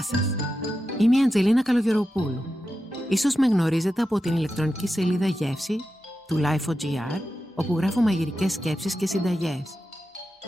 Γεια σας! Είμαι η Αντζελίνα Καλογεροπούλου. Ίσως με γνωρίζετε από την ηλεκτρονική σελίδα Γεύση του Life.gr, όπου γράφω μαγειρικές σκέψεις και συνταγές.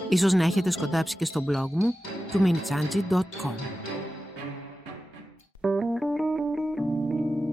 Ίσως να έχετε σκοντάψει και στο blog μου του minichanji.com.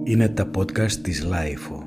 Είναι τα podcast της Life.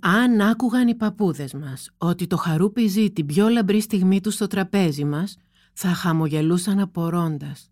Αν άκουγαν οι παππούδες μας ότι το χαρούπι ζει την πιο λαμπρή στιγμή του στο τραπέζι μας, θα χαμογελούσαν απορώντας.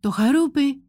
Το χαρούπι,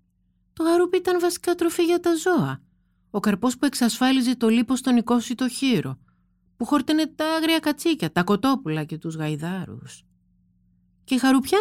το χαρούπι ήταν βασικά τροφή για τα ζώα. Ο καρπός που εξασφάλιζε το λίπος στον το χείρο, που χόρτενε τα άγρια κατσίκια, τα κοτόπουλα και τους γαϊδάρους. Και η χαρουπιά;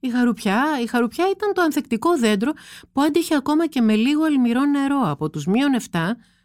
Η χαρουπιά, η χαρουπιά ήταν το ανθεκτικό δέντρο που άντυχε ακόμα και με λίγο αλμυρό νερό από τους μείον 7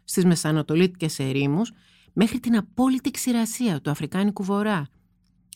στις μεσανατολίτικες ερήμους μέχρι την απόλυτη ξηρασία του Αφρικάνικου Βορρά,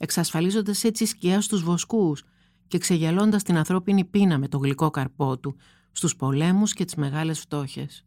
εξασφαλίζοντας έτσι σκιά στους βοσκούς και ξεγελώντας την ανθρώπινη πείνα με το γλυκό καρπό του στους πολέμους και τις μεγάλες φτώχες.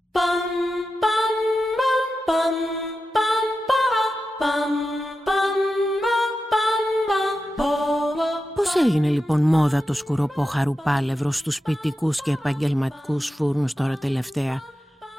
Πώς έγινε λοιπόν μόδα το σκουροπό χαρουπάλευρο στους σπιτικούς και επαγγελματικούς φούρνους τώρα τελευταία;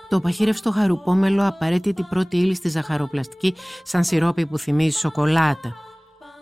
Το παχύρευστο χαρουπόμελο απαραίτητη πρώτη ύλη στη ζαχαροπλαστική σαν σιρόπι που θυμίζει σοκολάτα.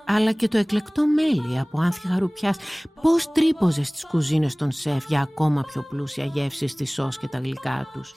Αλλά και το εκλεκτό μέλι από άνθη χαρουπιάς πώς τρύπωζε στις κουζίνες των σεφ για ακόμα πιο πλούσια γεύση στη σως και τα γλυκά τους;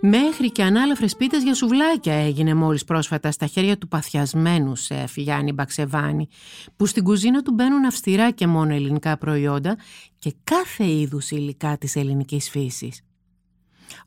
Μέχρι και ανάλαφρες πίτες για σουβλάκια έγινε μόλις πρόσφατα στα χέρια του παθιασμένου σεφ Γιάννη Μπαξεβάνη που στην κουζίνα του μπαίνουν αυστηρά και μόνο ελληνικά προϊόντα και κάθε είδους υλικά της ελληνικής φύσης.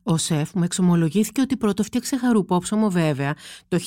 Ο Σεφ μου εξομολογήθηκε ότι πρώτο φτιάξε χαρουπόψωμο βέβαια το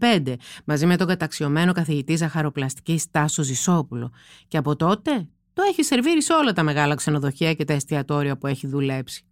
1995 μαζί με τον καταξιωμένο καθηγητή ζαχαροπλαστική Τάσο Ζησόπουλο και από τότε το έχει σερβίρει σε όλα τα μεγάλα ξενοδοχεία και τα εστιατόρια που έχει δουλέψει.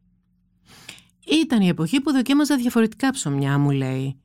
Ήταν η εποχή που δοκίμαζα διαφορετικά ψωμιά μου λέει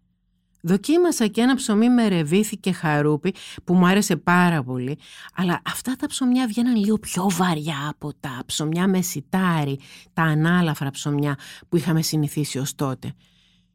Δοκίμασα και ένα ψωμί με ρεβίθι και χαρούπι που μου άρεσε πάρα πολύ, αλλά αυτά τα ψωμιά βγαίναν λίγο πιο βαριά από τα ψωμιά με σιτάρι, τα ανάλαφρα ψωμιά που είχαμε συνηθίσει ως τότε.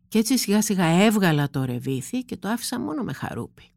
Και έτσι σιγά σιγά έβγαλα το ρεβίθι και το άφησα μόνο με χαρούπι.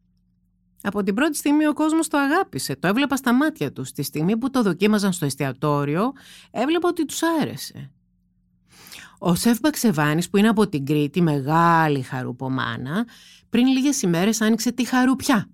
Από την πρώτη στιγμή ο κόσμος το αγάπησε, το έβλεπα στα μάτια τους. Τη στιγμή που το δοκίμαζαν στο εστιατόριο, έβλεπα ότι τους άρεσε. Ο Σεφ Μπαξεβάνης που είναι από την Κρήτη, μεγάλη χαρουπομάνα, πριν λίγες ημέρες άνοιξε τη χαρουπιά.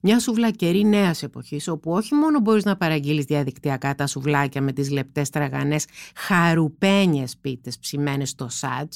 Μια σουβλακερή νέας εποχής, όπου όχι μόνο μπορείς να παραγγείλεις διαδικτυακά τα σουβλάκια με τις λεπτές τραγανές χαρουπένιες πίτες ψημένες στο σάτ,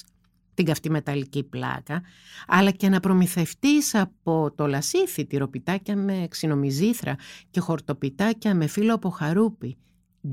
την καυτή μεταλλική πλάκα, αλλά και να προμηθευτείς από το λασίθι τυροπιτάκια με ξινομιζήθρα και χορτοπιτάκια με φύλλο από χαρούπι.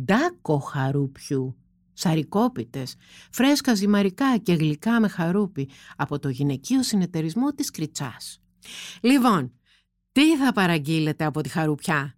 Ντάκο χαρούπιου σαρικόπιτες, φρέσκα ζυμαρικά και γλυκά με χαρούπι από το γυναικείο συνεταιρισμό της Κριτσάς. Λοιπόν, τι θα παραγγείλετε από τη χαρουπιά;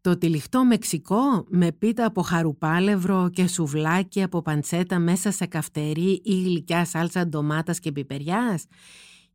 Το τυλιχτό Μεξικό με πίτα από χαρουπάλευρο και σουβλάκι από παντσέτα μέσα σε καυτερή ή γλυκιά σάλτσα ντομάτας και πιπεριάς;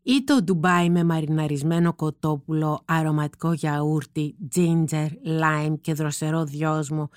Ή το ντουμπάι με μαριναρισμένο κοτόπουλο, αρωματικό γιαούρτι, ginger, lime και δροσερό δυόσμο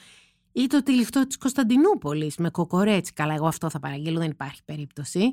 ή το τυλιχτό της Κωνσταντινούπολης με κοκορέτσι. Καλά, εγώ αυτό θα παραγγείλω, δεν υπάρχει περίπτωση.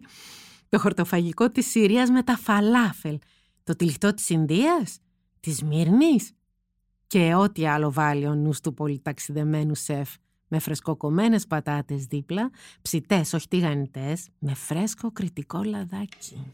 Το χορτοφαγικό της Συρίας με τα φαλάφελ. Το τυλιχτό της Ινδίας, της Μύρνης και ό,τι άλλο βάλει ο νους του πολυταξιδεμένου σεφ με φρεσκοκομμένες πατάτες δίπλα, ψητές όχι τηγανιτές, με φρέσκο κριτικό λαδάκι.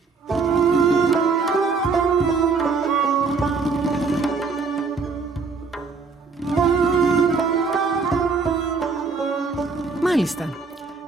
Μάλιστα.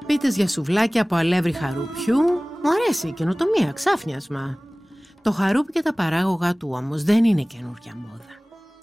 Πίτες για σουβλάκια από αλεύρι χαρούπιου. Μου αρέσει η καινοτομία, ξάφνιασμα. Το χαρούπι και τα παράγωγά του όμως δεν είναι καινούργια μόδα.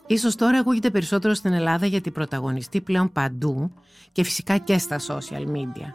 Ίσως τώρα ακούγεται περισσότερο στην Ελλάδα γιατί πρωταγωνιστεί πλέον παντού και φυσικά και στα social media.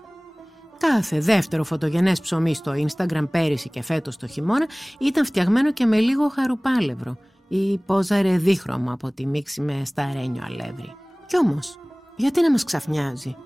Κάθε δεύτερο φωτογενές ψωμί στο Instagram πέρυσι και φέτος το χειμώνα ήταν φτιαγμένο και με λίγο χαρουπάλευρο ή πόζαρε δίχρωμα από τη μίξη με σταρένιο αλεύρι. Κι όμως, γιατί να μας ξαφνιάζει;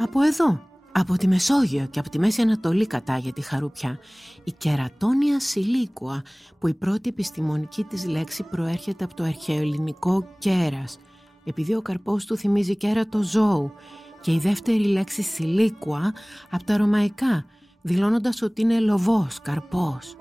Από εδώ, από τη Μεσόγειο και από τη Μέση Ανατολή κατάγεται η χαρουπιά, η κερατόνια σιλίκουα, που η πρώτη επιστημονική της λέξη προέρχεται από το αρχαιοελληνικό κέρας, επειδή ο καρπός του θυμίζει κέρατο ζώου, και η δεύτερη λέξη σιλίκουα από τα ρωμαϊκά, δηλώνοντας ότι είναι λοβός, καρπός.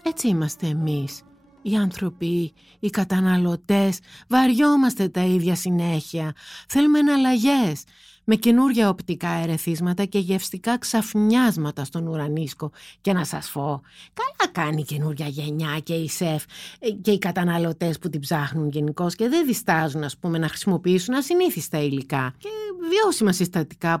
Έτσι είμαστε εμείς, Οι άνθρωποι, οι καταναλωτές, βαριόμαστε τα ίδια συνέχεια. Θέλουμε εναλλαγές με καινούργια οπτικά ερεθίσματα και γευστικά ξαφνιάσματα στον ουρανίσκο. Και να σας πω, καλά κάνει η καινούργια γενιά και οι σεφ ε, και οι καταναλωτές που την ψάχνουν γενικώς και δεν διστάζουν ας πούμε, να χρησιμοποιήσουν ασυνήθιστα υλικά και βιώσιμα συστατικά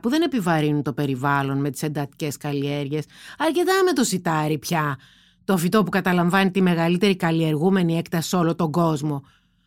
που δεν επιβαρύνουν το περιβάλλον με τις εντατικές καλλιέργειες. Αρκετά με το σιτάρι πια. Το φυτό που καταλαμβάνει τη μεγαλύτερη καλλιεργούμενη έκταση σε όλο τον κόσμο.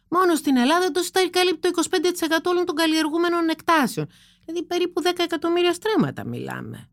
Μόνο στην Ελλάδα το σιτάρι καλύπτει το 25% όλων των καλλιεργούμενων εκτάσεων. Δηλαδή περίπου 10 εκατομμύρια στρέμματα μιλάμε.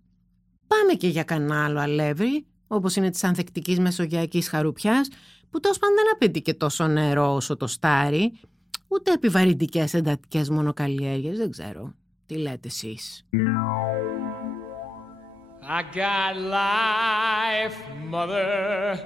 Πάμε και για κανένα άλλο αλεύρι, όπως είναι της ανθεκτικής μεσογειακής χαρουπιάς, που τόσο πάντων δεν απαιτεί και τόσο νερό όσο το στάρι, ούτε επιβαρυντικές εντατικές μονοκαλλιέργειες, δεν ξέρω. Τι λέτε εσείς; I got life, mother.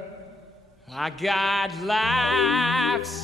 I got life's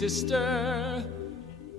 sister.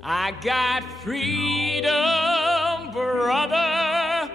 I got freedom, brother.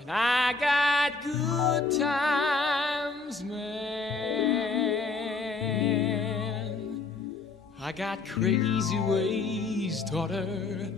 And I got good times, man. I got crazy ways, daughter.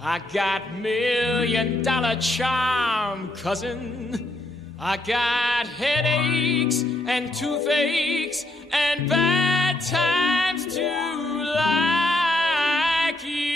I got million dollar charm, cousin. I got headaches and toothaches and bad times too like you.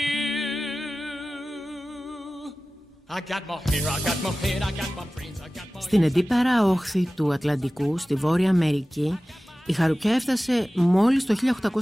I got my hair, I got my head, I got my brains, I got my... Στην εντύπερα όχθη του Ατλαντικού, στη Βόρεια Αμερική, η χαρουπιά έφτασε μόλις το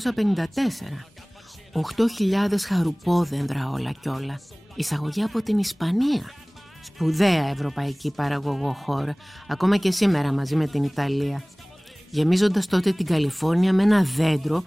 1854. 8.000 χαρουπόδεντρα όλα κι όλα. Εισαγωγή από την Ισπανία σπουδαία ευρωπαϊκή παραγωγό χώρα, ακόμα και σήμερα μαζί με την Ιταλία, γεμίζοντας τότε την Καλιφόρνια με ένα δέντρο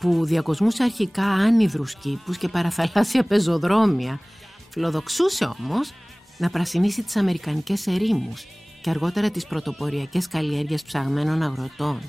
που διακοσμούσε αρχικά άνυδρους κήπους και παραθαλάσσια πεζοδρόμια. Φιλοδοξούσε όμως να πρασινίσει τις Αμερικανικές ερήμους και αργότερα τις πρωτοποριακές καλλιέργειες ψαγμένων αγροτών.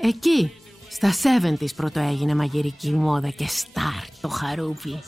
Εκεί, στα 70's πρώτο έγινε μαγειρική μόδα και στάρ το χαρούπι.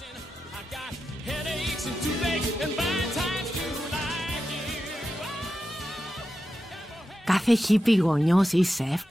Κάθε χίπη γονιός ή σεφ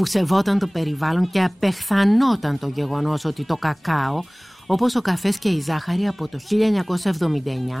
που σεβόταν το περιβάλλον και απεχθανόταν το γεγονός ότι το κακάο, όπως ο καφές και η ζάχαρη από το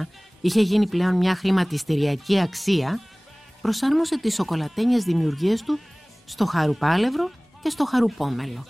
1979, είχε γίνει πλέον μια χρηματιστηριακή αξία, προσάρμοσε τις σοκολατένιες δημιουργίες του στο χαρουπάλευρο και στο χαρουπόμελο.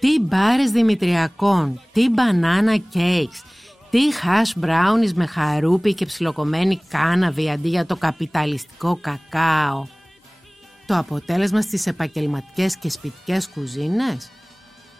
Τι μπάρες δημητριακών, τι μπανάνα κέικς, τι hash brownies με χαρούπι και ψιλοκομμένη κάναβη αντί για το καπιταλιστικό κακάο. Το αποτέλεσμα στις επαγγελματικές και σπιτικές κουζίνες;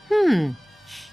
Hm,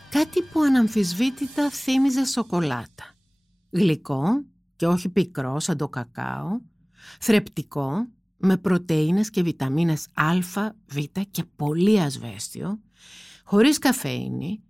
κάτι που αναμφισβήτητα θύμιζε σοκολάτα. Γλυκό και όχι πικρό σαν το κακάο. Θρεπτικό με πρωτεΐνες και βιταμίνες α, β και πολύ ασβέστιο. Χωρίς καφέινη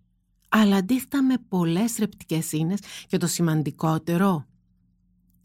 αλλά αντίθετα με πολλές ρεπτικές ίνες και το σημαντικότερο,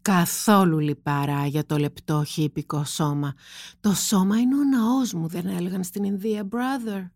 καθόλου λιπαρά για το λεπτό χύπικο σώμα. Το σώμα είναι ο ναός μου, δεν έλεγαν στην Ινδία, brother.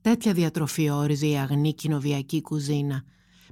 Τέτοια διατροφή όριζε η αγνή κοινοβιακή κουζίνα,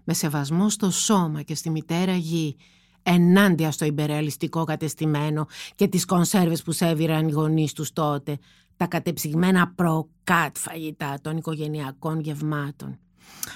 με σεβασμό στο σώμα και στη μητέρα γη, ενάντια στο υπερεαλιστικό κατεστημένο και τις κονσέρβες που σέβηραν οι γονείς τους τότε, τα κατεψυγμένα προκάτ φαγητά των οικογενειακών γευμάτων.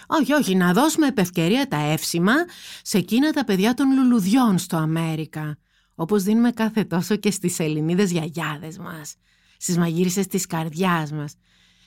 Όχι, όχι, να δώσουμε επευκαιρία τα εύσημα σε εκείνα τα παιδιά των λουλουδιών στο Αμέρικα. Όπως δίνουμε κάθε τόσο και στις Ελληνίδες γιαγιάδες μας. Στις μαγείρισες της καρδιάς μας.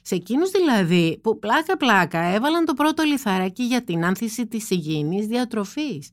Σε εκείνους δηλαδή που πλάκα πλάκα έβαλαν το πρώτο λιθαράκι για την άνθηση της υγιεινής διατροφής.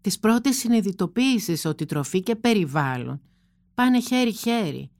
Τις πρώτες συνειδητοποίησεις ότι τροφή και περιβάλλον πάνε χέρι-χέρι.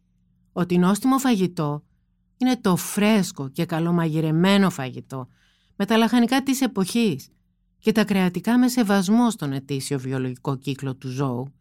Ότι νόστιμο φαγητό είναι το φρέσκο και καλομαγειρεμένο φαγητό με τα λαχανικά της εποχής και τα κρεατικά με σεβασμό στον ετήσιο βιολογικό κύκλο του ζώου,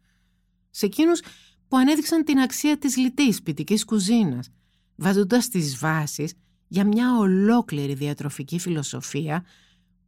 σε εκείνους που ανέδειξαν την αξία της λιτής σπιτικής κουζίνας, βάζοντας τις βάσεις για μια ολόκληρη διατροφική φιλοσοφία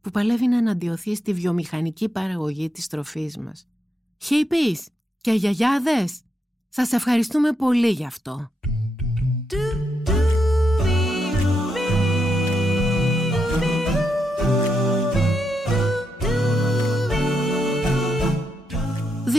που παλεύει να αναντιωθεί στη βιομηχανική παραγωγή της τροφής μας. Χίπης και γιαγιάδες, σας ευχαριστούμε πολύ γι' αυτό.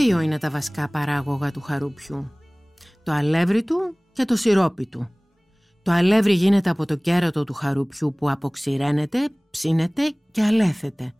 Δύο είναι τα βασικά παράγωγα του χαρούπιου. Το αλεύρι του και το σιρόπι του. Το αλεύρι γίνεται από το κέρατο του χαρουπιού που αποξηραίνεται, ψήνεται και αλέθεται.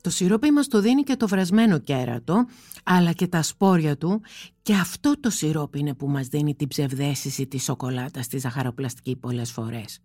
Το σιρόπι μας το δίνει και το βρασμένο κέρατο, αλλά και τα σπόρια του και αυτό το σιρόπι είναι που μας δίνει την ψευδέστηση της σοκολάτας στη ζαχαροπλαστική πολλές φορές.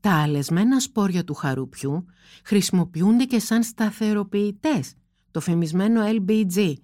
Τα αλεσμένα σπόρια του χαρουπιού χρησιμοποιούνται και σαν σταθεροποιητές, το φημισμένο LBG,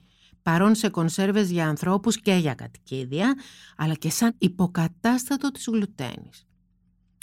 παρόν σε κονσέρβες για ανθρώπους και για κατοικίδια, αλλά και σαν υποκατάστατο της γλουτένης.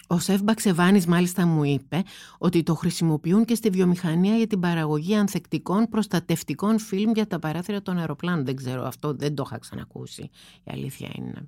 Ο Σεφ Μπαξεβάνης μάλιστα μου είπε ότι το χρησιμοποιούν και στη βιομηχανία για την παραγωγή ανθεκτικών προστατευτικών φιλμ για τα παράθυρα των αεροπλάνων. Δεν ξέρω αυτό, δεν το είχα ξανακούσει. Η αλήθεια είναι.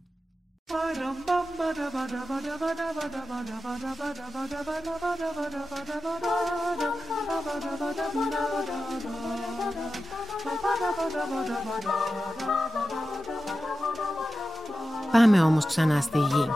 Πάμε όμως ξανά στη γη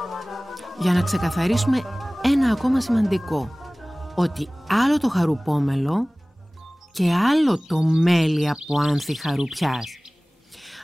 για να ξεκαθαρίσουμε ένα ακόμα σημαντικό ότι άλλο το χαρουπόμελο και άλλο το μέλι από άνθη χαρουπιάς.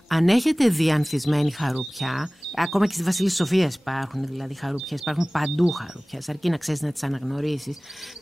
Αν έχετε δει ανθισμένη χαρουπιά, ακόμα και στη Βασιλή Σοφίας υπάρχουν δηλαδή χαρουπιές, υπάρχουν παντού χαρουπιές, αρκεί να ξέρεις να τις αναγνωρίσεις.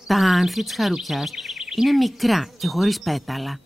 Τα άνθη της χαρουπιάς είναι μικρά και χωρίς πέταλα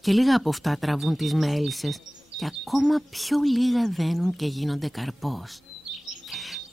και λίγα από αυτά τραβούν τις μέλισσες και ακόμα πιο λίγα δένουν και γίνονται καρπός.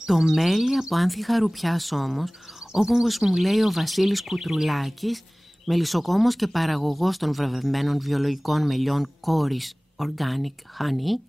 Το μέλι από άνθη χαρουπιάς όμως, όπως μου λέει ο Βασίλης Κουτρουλάκης, μελισσοκόμος και παραγωγός των βραβευμένων βιολογικών μελιών κόρης Organic Honey,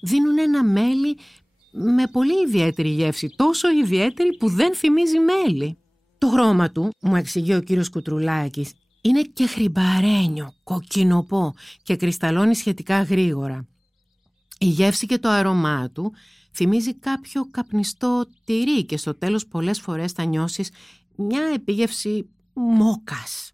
δίνουν ένα μέλι με πολύ ιδιαίτερη γεύση, τόσο ιδιαίτερη που δεν θυμίζει μέλι. Το χρώμα του, μου εξηγεί ο κύριος Κουτρουλάκης, είναι και χρυμπαρένιο, κοκκινοπό και κρυσταλλώνει σχετικά γρήγορα. Η γεύση και το αρώμά του θυμίζει κάποιο καπνιστό τυρί και στο τέλος πολλές φορές θα νιώσεις μια επίγευση μόκας.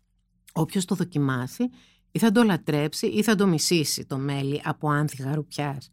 Όποιος το δοκιμάσει ή θα το λατρέψει ή θα το μισήσει το μέλι από άνθη γαρουπιάς.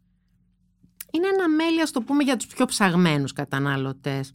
Είναι ένα μέλι ας το πούμε για τους πιο ψαγμένους καταναλωτές.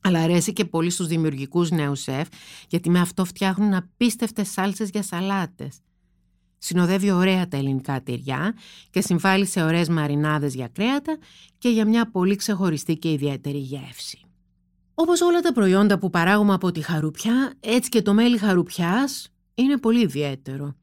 Αλλά αρέσει και πολύ στους δημιουργικούς νέους σεφ γιατί με αυτό φτιάχνουν απίστευτες σάλτσες για σαλάτες. Συνοδεύει ωραία τα ελληνικά τυριά και συμβάλλει σε ωραίες μαρινάδες για κρέατα και για μια πολύ ξεχωριστή και ιδιαίτερη γεύση. Όπως όλα τα προϊόντα που παράγουμε από τη χαρουπιά, έτσι και το μέλι χαρουπιάς είναι πολύ ιδιαίτερο.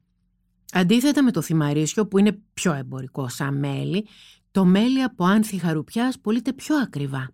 Αντίθετα με το θυμαρίσιο που είναι πιο εμπορικό σαν μέλι, το μέλι από άνθη χαρουπιάς πωλείται πιο ακριβά.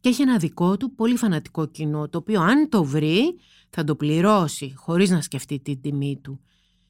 Και έχει ένα δικό του πολύ φανατικό κοινό, το οποίο αν το βρει θα το πληρώσει χωρίς να σκεφτεί την τιμή του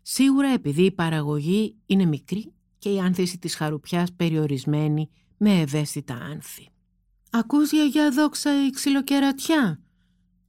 Σίγουρα επειδή η παραγωγή είναι μικρή και η άνθηση της χαρουπιάς περιορισμένη με ευαίσθητα άνθη. Ακούς γιαγιά δόξα η ξυλοκερατιά,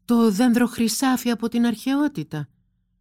το δένδρο χρυσάφι από την αρχαιότητα,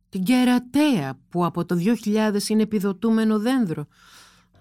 την κερατέα που από το 2000 είναι επιδοτούμενο δένδρο.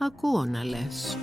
Ακούω να λες.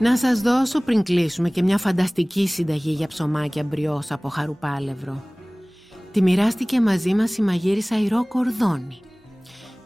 Να σας δώσω πριν κλείσουμε και μια φανταστική συνταγή για ψωμάκια μπριός από χαρουπάλευρο. Τη μοιράστηκε μαζί μας η μαγείρισα Ηρώ Κορδόνη,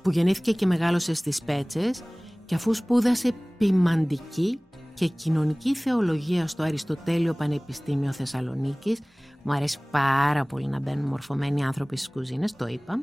που γεννήθηκε και μεγάλωσε στις Πέτσες και αφού σπούδασε ποιμαντική και κοινωνική θεολογία στο Αριστοτέλειο Πανεπιστήμιο Θεσσαλονίκης, μου αρέσει πάρα πολύ να μπαίνουν μορφωμένοι άνθρωποι στις κουζίνες, το είπα,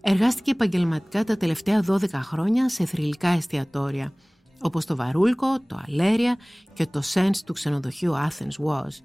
εργάστηκε επαγγελματικά τα τελευταία 12 χρόνια σε θρηλυκά εστιατόρια, όπως το Βαρούλκο, το Αλέρια και το Σέντς του ξενοδοχείου Athens Was,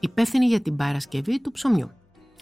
υπεύθυνη για την παρασκευή του ψωμιού.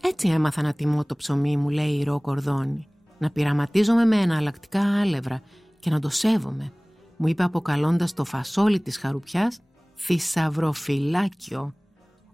Έτσι έμαθα να τιμώ το ψωμί μου, λέει η Ρο Κορδόνη, να πειραματίζομαι με εναλλακτικά άλευρα και να το σέβομαι, μου είπε αποκαλώντας το φασόλι της χαρουπιάς θησαυροφυλάκιο,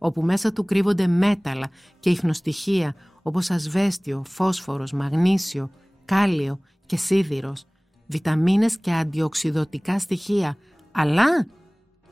όπου μέσα του κρύβονται μέταλλα και ίχνοστοιχεία όπως ασβέστιο, φόσφορος, μαγνήσιο, κάλιο και σίδηρος, βιταμίνες και αντιοξυδοτικά στοιχεία, αλλά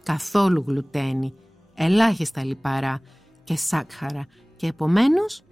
καθόλου γλουτένι, ελάχιστα λιπαρά και σάκχαρα και επομένως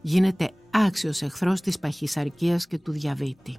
γίνεται άξιος εχθρός της παχυσαρκίας και του διαβήτη.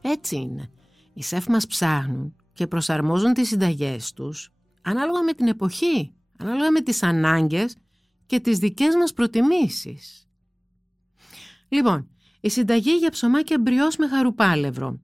Έτσι είναι. Οι σεφ μας ψάχνουν και προσαρμόζουν τις συνταγές τους ανάλογα με την εποχή, ανάλογα με τις ανάγκες και τις δικές μας προτιμήσεις. Λοιπόν, η συνταγή για ψωμάκια μπριός με χαρουπάλευρο.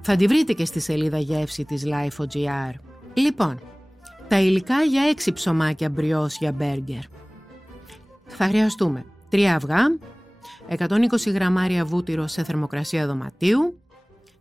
Θα τη βρείτε και στη σελίδα γεύση της Life.gr. Λοιπόν, τα υλικά για έξι ψωμάκια μπριός για μπέργκερ. Θα χρειαστούμε 3 αυγά, 120 γραμμάρια βούτυρο σε θερμοκρασία δωματίου,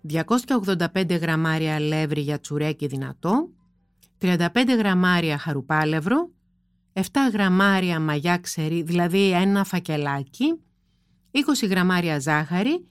285 γραμμάρια λεύρη για τσουρέκι δυνατό, 35 γραμμάρια χαρουπάλευρο, 7 γραμμάρια μαγιά ξερή, δηλαδή ένα φακελάκι, 20 γραμμάρια ζάχαρη,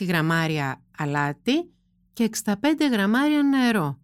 6 γραμμάρια αλάτι και 65 γραμμάρια νερό.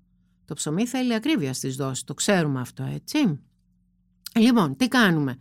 Το ψωμί θέλει ακρίβεια στις δόσεις, το ξέρουμε αυτό έτσι. Λοιπόν, τι κάνουμε;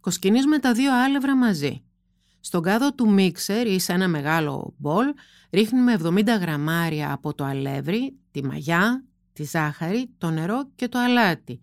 Κοσκινίζουμε τα δύο άλευρα μαζί. Στον κάδο του μίξερ ή σε ένα μεγάλο μπολ ρίχνουμε 70 γραμμάρια από το αλεύρι, τη μαγιά, τη ζάχαρη, το νερό και το αλάτι.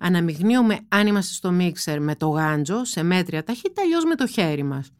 Αναμειγνύουμε αν είμαστε στο μίξερ με το γάντζο σε μέτρια ταχύτητα, αλλιώς με το χέρι μας.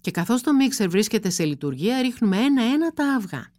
Και καθώς το μίξερ βρίσκεται σε λειτουργία ρίχνουμε ένα-ένα τα αυγά.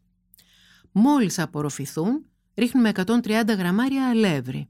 Μόλις απορροφηθούν ρίχνουμε 130 γραμμάρια αλεύρι.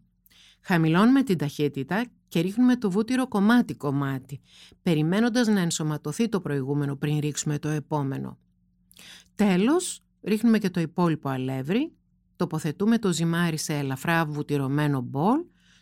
Χαμηλώνουμε την ταχύτητα και ρίχνουμε το βούτυρο κομμάτι-κομμάτι, περιμένοντας να ενσωματωθεί το προηγούμενο πριν ρίξουμε το επόμενο. Τέλος, ρίχνουμε και το υπόλοιπο αλεύρι, τοποθετούμε το ζυμάρι σε ελαφρά βουτυρωμένο μπολ,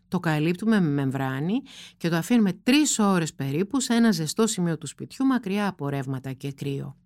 το καλύπτουμε με μεμβράνη και το αφήνουμε τρεις ώρες περίπου σε ένα ζεστό σημείο του σπιτιού μακριά από ρεύματα και κρύο.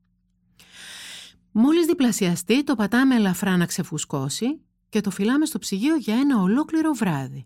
Μόλις διπλασιαστεί το πατάμε ελαφρά να ξεφουσκώσει και το φυλάμε στο ψυγείο για ένα ολόκληρο βράδυ.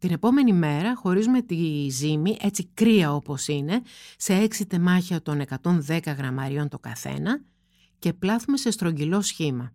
Την επόμενη μέρα χωρίζουμε τη ζύμη, έτσι κρύα όπως είναι, σε έξι τεμάχια των 110 γραμμαρίων το καθένα και πλάθουμε σε στρογγυλό σχήμα.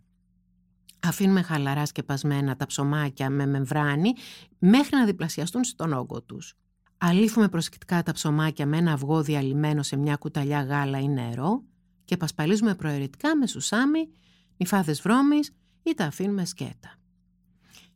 Αφήνουμε χαλαράς σκεπασμένα τα ψωμάκια με μεμβράνη μέχρι να διπλασιαστούν στον όγκο τους. Αλήφουμε προσεκτικά τα ψωμάκια με ένα αυγό διαλυμένο σε μια κουταλιά γάλα ή νερό και πασπαλίζουμε προαιρετικά με σουσάμι, νυφάδες βρώμης ή τα αφήνουμε σκέτα.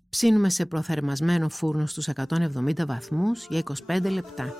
Ψήνουμε σε προθερμασμένο φούρνο στους 170 βαθμούς για 25 λεπτά.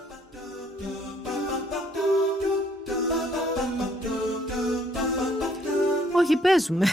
Όχι παίζουμε.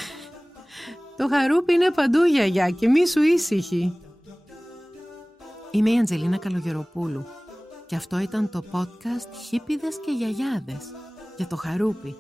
Το χαρούπι είναι παντού γιαγιά και μη σου ήσυχη. Είμαι η Αντζελίνα Καλογεροπούλου και αυτό ήταν το podcast «Χίπιδες και γιαγιάδες» για το χαρούπι,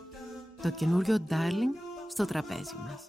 το καινούριο darling στο τραπέζι μας.